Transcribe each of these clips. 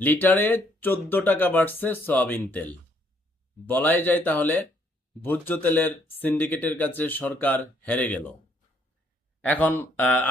লিটারে চোদ্দ টাকা বাড়ছে সয়াবিন তেল। বলাই যায় তাহলে ভোজ্য তেলের সিন্ডিকেটের কাছে সরকার হেরে গেল। এখন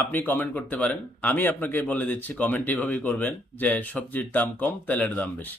আপনি কমেন্ট করতে পারেন। আমি আপনাকে বলে দিচ্ছি কমেন্ট এইভাবেই করবেন যে সবজির দাম কম, তেলের দাম বেশি।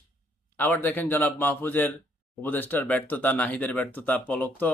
আবার দেখেন জনাব মাহফুজের উপদেষ্টার ব্যর্থতা, নাহিদের ব্যর্থতা, পলক তো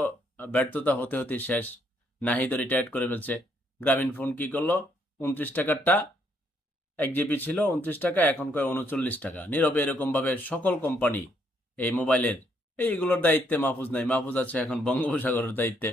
ব্যর্থতা হতে হতে শেষ। নাহিদও রিটায়ার্ড করে ফেলছে। গ্রামীণ ফোন কি করল? উনত্রিশ টাকারটা এক জিবি ছিল, উনত্রিশ টাকা, এখন কয় উনচল্লিশ টাকা। নীরবে এরকমভাবে সকল কোম্পানি এই মোবাইলের, এইগুলোর দায়িত্বে মাহফুজ নাই। মাহফুজ আছে এখন বঙ্গোপসাগরের দায়িত্বে।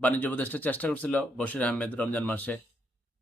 বাণিজ্য উপদেষ্টা চেষ্টা করছিল, বশির আহমেদ রমজান মাসে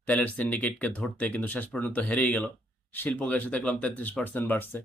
তেলের সিন্ডিকেটকে ধরতে, কিন্তু শেষ পর্যন্ত হেরেই গেল। শিল্প গ্যাসে দেখলাম তেত্রিশ পার্সেন্ট বাড়ছে।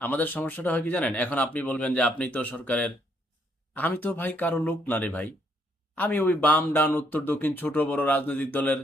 আমাদের সমস্যাটা হয় কি জানেন? এখন আপনি বলবেন যে, আপনি তো সরকারের আমি তো ভাই কারও লোক না রে ভাই। আমি ওই বাম, ডান, উত্তর, দক্ষিণ, ছোট, বড় রাজনৈতিক দলের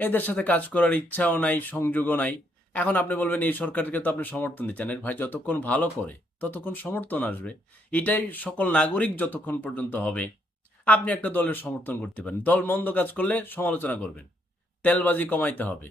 এদের সাথে কাজ করার ইচ্ছাও নাই, সংযোগও নাই। এখন আপনি বলবেন, এই সরকারকে তো আপনি সমর্থন দিচ্ছেন। এর ভাই যতক্ষণ ভালো করে, ততক্ষণ সমর্থন আসবে। এটাই সকল নাগরিক যতক্ষণ পর্যন্ত হবে, আপনি একটা দলের সমর্থন করতে পারেন। দল মন্দ কাজ করলে সমালোচনা করবেন। তেলবাজি কমাইতে হবে।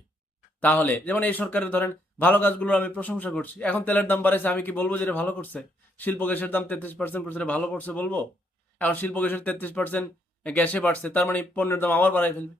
তাহলে, যেমন এই সরকারের ধরেন, ভালো কাজগুলোর আমি প্রশংসা করছি। এখন তেলের দাম বাড়াইছে আমি কি বলব যে ভালো করছে? শিল্প গ্যাসের দাম তেত্রিশ পার্সেন্ট করছে ভালো করছে বলব? এখন শিল্প গ্যাসের তেত্রিশ পার্সেন্ট গ্যাসে বাড়ছে, তার মানে পণ্যের দাম আবার বাড়াই ফেলবে।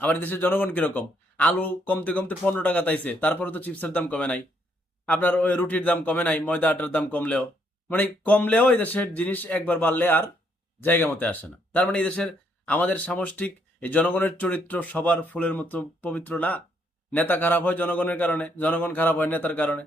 আবার দেশের জনগণ কীরকম? আলু কমতে কমতে পনেরো টাকা তাইছে, তারপরে তো চিপসের দাম কমে নাই। আপনার ওই রুটির দাম কমে নাই, ময়দা আটার দাম কমলেও। মানে কমলেও এই দেশের জিনিস একবার বাড়লে আর জায়গা মতে আসে না। তার মানে এই দেশের আমাদের সামষ্টিক, এই জনগণের চরিত্র সবার ফুলের মতো পবিত্র না। নেতা খারাপ হয় জনগণের কারণে, জনগণ খারাপ হয় নেতার কারণে।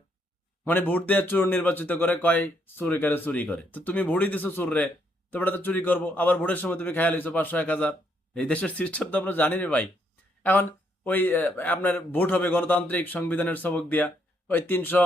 মানে ভোট দিয়ে চোর নির্বাচিত করে কয় চুরি করে চুরি করে। তো তুমি ভোটই দিছো চোর রে তোমরা তো চুরি করব। আবার ভোটের সময় তুমি খেয়াল হয়েছো পাঁচশো, এক হাজার। এই দেশের সিস্টেম তো আমরা জানি রে ভাই। এখন ওই আপনার ভোট হবে গণতান্ত্রিক সংবিধানের সবক দিয়া। ওই তিনশো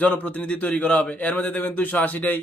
জনপ্রতিনিধি তৈরি করা হবে। এর মধ্যে দেখবেন দুইশো আশিটাই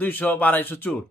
দুইশো বা আড়াইশো চুর।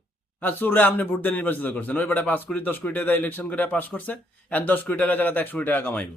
আর চুরে আপনি ভোট দিয়ে নির্বাচিত করছেন। ওই বেটা পাঁচ কোটি, দশ কোটি টাকা ইলেকশন করে পাস করছে। এখন দশ কোটি টাকা জায়গাতে একশো কোটি টাকা কামাইব।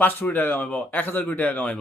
পাঁচশো কোটি টাকা কামাইব, এক হাজার কোটি টাকা কামাইব।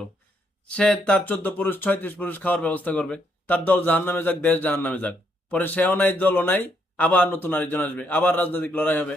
সে তার চোদ্দ পুরুষ, ছয়ত্রিশ পুরুষ খাওয়ার ব্যবস্থা করবে। তার দল জাহান নামে যাক, দেশ জাহান নামে যাক। পরে সেও নাই, দলও নাই। আবার নতুন আরেকজন আসবে, আবার রাজনৈতিক লড়াই হবে,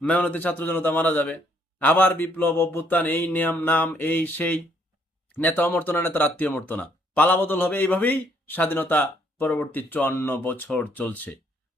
মেহনতি ছাত্র জনতা মারা যাবে, আবার বিপ্লব অভ্যুত্থান, এই নিয়ম, নাম, এই সেই নেতা অমর্ত না, নেতার আত্মীয় মর্ত না। পালাবদল হবে এইভাবেই স্বাধীনতা পরবর্তী চুয়ান্ন বছর চলছে।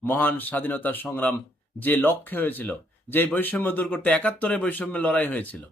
মহান স্বাধীনতা সংগ্রাম যে লক্ষ্যে হয়েছিল, যে বৈষম্য দূর করতে একাত্তরে বৈষম্যের লড়াই হয়েছিল,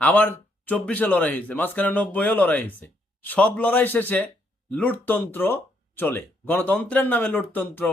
আবার চব্বিশে লড়াই হয়েছে, মাঝখানে নব্বইও লড়াই হয়েছে। সব লড়াই শেষে লুটতন্ত্র চলে। গণতন্ত্রের নামে লুটতন্ত্র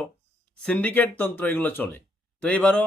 সিন্ডিকেট তন্ত্র এগুলো চলে। তো এবারও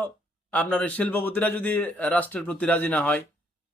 আপনার ওই শিল্পপতিরা যদি রাষ্ট্রের প্রতি রাজি না হয়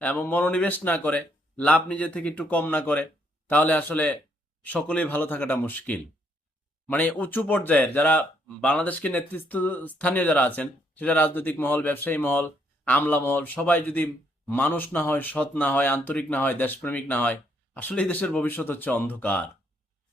এবং মনোনিবেশ না করে, লাভ নিজে থেকে একটু কম না করে, তাহলে আসলে সকলেই ভালো থাকাটা মুশকিল। মানে উঁচু পর্যায়ের যারা বাংলাদেশকে নেতৃত্ব স্থানীয় যারা আছেন, সেটা রাজনৈতিক মহল, ব্যবসায়ী মহল, আমলা মহল, সবাই যদি মানুষ না হয়, সৎ না হয়, আন্তরিক না হয়, দেশপ্রেমিক না হয়, আসলে এই দেশের ভবিষ্যৎ হচ্ছে অন্ধকার।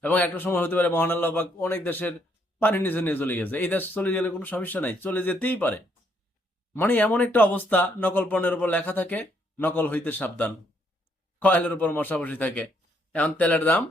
এবং একটা সময় হতে পারে মহান আল্লাহ পাক অনেক দেশের পানি নিচে নিয়ে চলে গেছে। এই দেশ চলে গেলে কোনো সমস্যা নাই, চলে যেতেই পারে। মানে এমন একটা অবস্থা, নকল পণ্যের উপর লেখা থাকে, নকল হইতে সাবধান। কয়েলের উপর মশা বসে থাকে। এখন তেলের দাম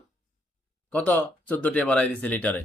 কত? চোদ্দ টাকা বাড়াই দিছে লিটারে।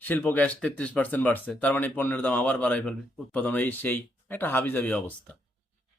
শিল্প গ্যাস তেত্রিশ পার্সেন্ট বাড়ছে, তার মানে পণ্যের দাম আবার বাড়াই ফেলবে। উৎপাদন এই সেই একটা হাবিজাবি অবস্থা।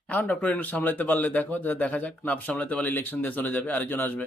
এখন ডক্টর ইনু সামলাইতে পারলে দেখো, যা দেখা যাক, না সামলাইতে পারলে ইলেকশন দিয়ে চলে যাবে, আরেকজন আসবে।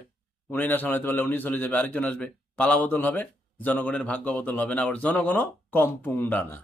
উনি না সামলাইতে পারলে উনি চলে যাবে, আরেকজন আসবে। পালা বদল হবে। জনগণের ভাগ্য বদল হবে না আবার জনগণও কম পুংডা না।